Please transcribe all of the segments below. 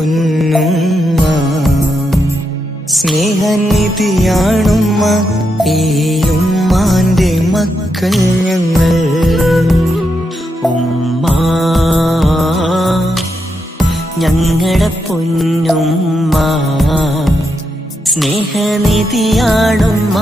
പൊന്നുമ്മ സ്നേഹനിധിയാണുമ്മ ഈ ഉമ്മാന്റെ മക്കൾ ഞങ്ങൾ. ഉമ്മ ഞങ്ങളുടെ പൊന്നുമ്മ. സ്നേഹനിധിയാണുമ്മ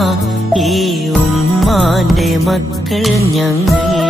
ഈ ഉമ്മാന്റെ മക്കൾ ഞങ്ങൾ.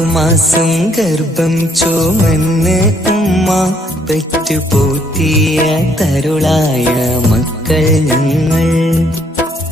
മാസം ഗർഭം ചുമന്ന് ഉമ്മ പെറ്റുപോറ്റിയ തരുളായ മക്കൾ ഞങ്ങൾ.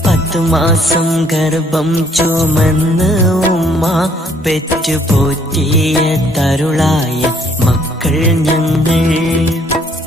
പത്തു മാസം ഗർഭം ചുമന്ന് ഉമ്മ പെറ്റുപോറ്റിയ തരുളായ മക്കൾ ഞങ്ങൾ.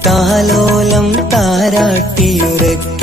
താലോലം താരാട്ടിയുറക്കിയുമ്മ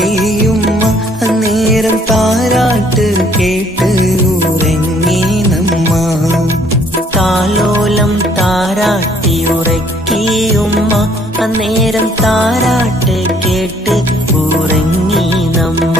അന്നേരം താരാട്ട് കേട്ട് ഉറങ്ങി നമ്മ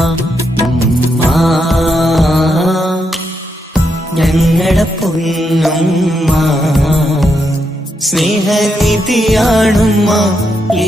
ഞങ്ങളെ പൊന്നുമ്മ സ്നേഹനിധിയാണുമ്മ ഈ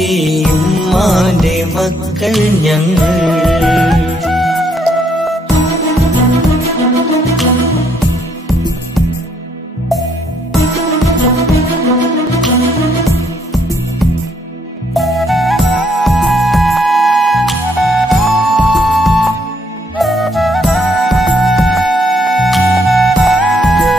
ഉമ്മാന്റെ മക്കൾ ഞങ്ങൾ.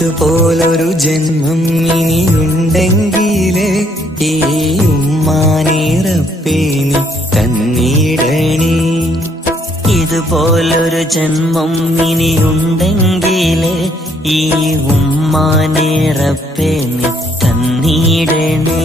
ഇതുപോലൊരു ജന്മം ഇനിയുണ്ടെങ്കിൽ ഈ ഉമ്മാനേറപ്പേനി തന്നീടണി ഇതുപോലൊരു ജന്മം ഇനിയുണ്ടെങ്കിൽ ഈ ഉമ്മാനെ റബ്ബേ നീ തന്നീടണേ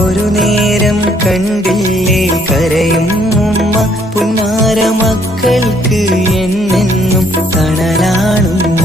ഒരു നേരം കണ്ടില്ലേ കരയും ഉമ്മ പുന്നാര മക്കൾക്ക് എന്നെന്നും തണലാണുമ്മ.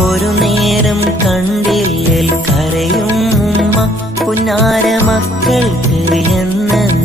ഒരു നേരം കണ്ടില്ലിൽ കരയും ഉമ്മ. പുന്നാര മക്കൾക്ക് എന്ന്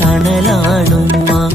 തണലാണുമ്മ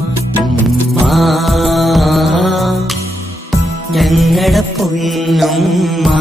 ഞങ്ങളുടെ പൊന്നുമ്മ.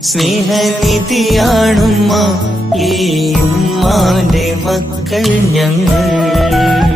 സ്നേഹനിധിയാണുമ്മ. ഈ ഉമ്മാന്റെ മക്കൾ ഞങ്ങൾ.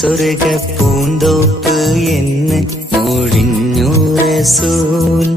സ്വർഗ പൂന്തോപ്പ് എന്ന് മൊഴിഞ്ഞു റസൂൽ.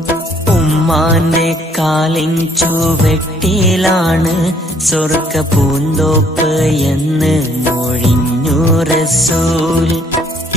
ഉമ്മാന്റെ കാലിൻ ചുവട്ടിലാണ് സ്വർഗ പൂന്തോപ്പ് എന്ന് മൊഴിഞ്ഞു റസൂൽ.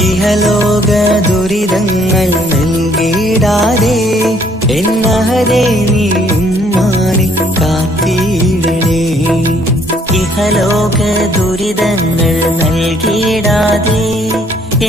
ഇഹലോക ദുരിതങ്ങൾ നൽകിടാതെ എന്നഹരെ നീ ഉമ്മാനെ കാത്തിടണേ. ഇഹലോക ദുരിതങ്ങൾ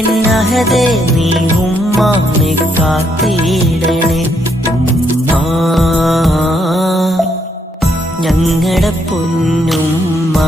എന്നഹതെ നീ ഉമ്മാനെ കാത്തിടണേ. ഉമ്മ. ഞങ്ങളുടെ പൊന്നുമ്മ.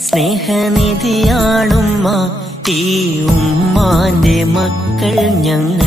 സ്നേഹനിധിയാണുമ്മ. ഈ ഉമ്മാന്റെ മക്കൾ ഞങ്ങൾ.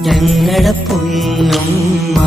ഞങ്ങളുടെ പൊന്നുമ്മ.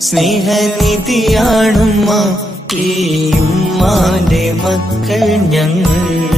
സ്നേഹനിധിയാണുമ്മ. ഉമ്മാന്റെ മക്കൾ ഞങ്ങൾ.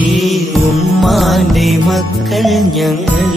ഈ ഉമ്മാന്റെ മക്കൾ ഞങ്ങൾ.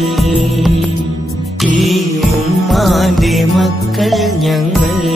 ഈ ഉമ്മാന്റെ മക്കൾ ഞങ്ങൾ.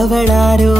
അവളാരോ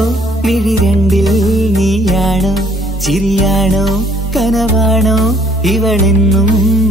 മിഴി രണ്ടിൽ നീയാണോ? ചിരിയാണോ? കനവാണോ? ഇവളെന്നും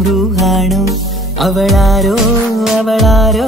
റൂഹാണോ അവളാരോ അവളാരോ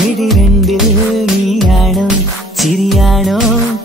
മിഴി രണ്ടിൽ നീയാണോ? ചിരിയാണോ?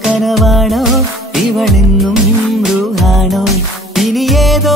കനവാണോ? ഇവളെന്നും റൂഹാണോ ഇനി ഏതോ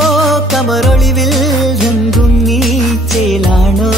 കമറൊളിവിൽ നീ ചേലാണോ?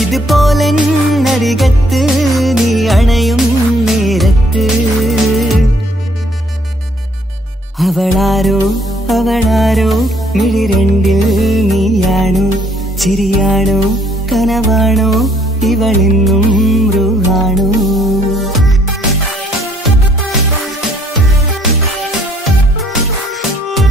ഇതുപോലെ നരികത്ത് അവളാരോ? അവളാരോ? മിഴിരണ്ടിൽ നീയാണു? ചിരിയാണോ? കനവാണോ? ഇവളെന്നും റൂഹാണോ?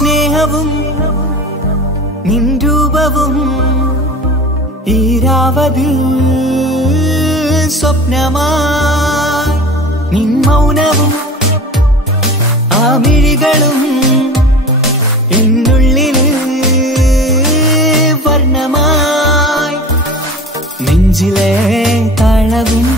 സ്നേഹവും നിൻ രൂപവും ഈരാവതിൽ സ്വപ്നമായി നിൻ മൗനവും ആ മിഴികളും എന്നുള്ളിൽ വർണമായി നെഞ്ചിലെ താളവും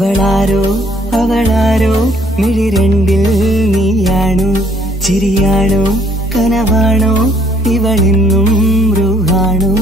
അവളാരോ അവളാരോ മിഴിരണ്ടിൽ നീയാണോ? ചിരിയാണോ കനവാണോ? ഇവളെന്നും റൂഹാണോ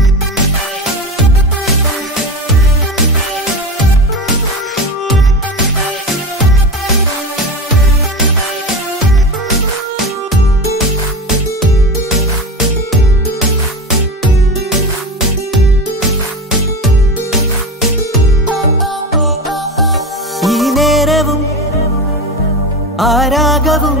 ആരാഗവും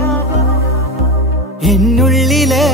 എന്നുള്ളിലെ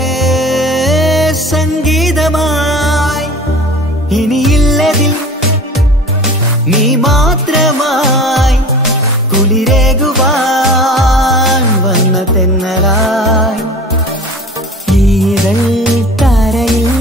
സംഗീതമായി ഇനിയില്ലതിൽ നീ മാത്രമായി കുളിരേകുവാൻ വന്ന തെന്നലായി. ഈതൾ താരയിൽ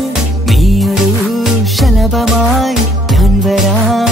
നീയൊരു ശലഭമായി ഞാൻ വരാം.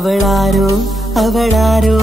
അവളാരോ അവളാരോ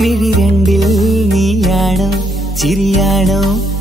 വിഴി രണ്ടിൽ നീയാണോ ചിരിയാണോ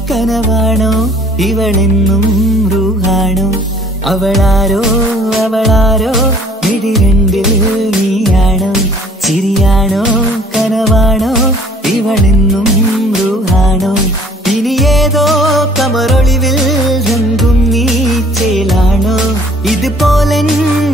കനവാണോ ഇവളെന്നും റൂഹാണോ അവളാരോ അവളാരോ വിഴി രണ്ടിൽ നീയാണോ ചിരിയാണോ കനവാണോ ഇവളെന്നും റൂഹാണോ ഇനി ഏതോ കമറൊളിവിൽ രംഗും നീ ചേലാണോ? ഇതുപോലെ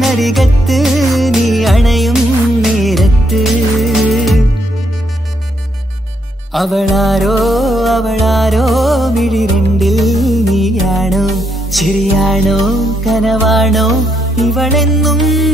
നരികത്ത് അവളാരോ അവളാരോ വിളിരണ്ടിൽ നീയാണോ? ശരിയാണോ കനവാണോ? ഇവളെന്നും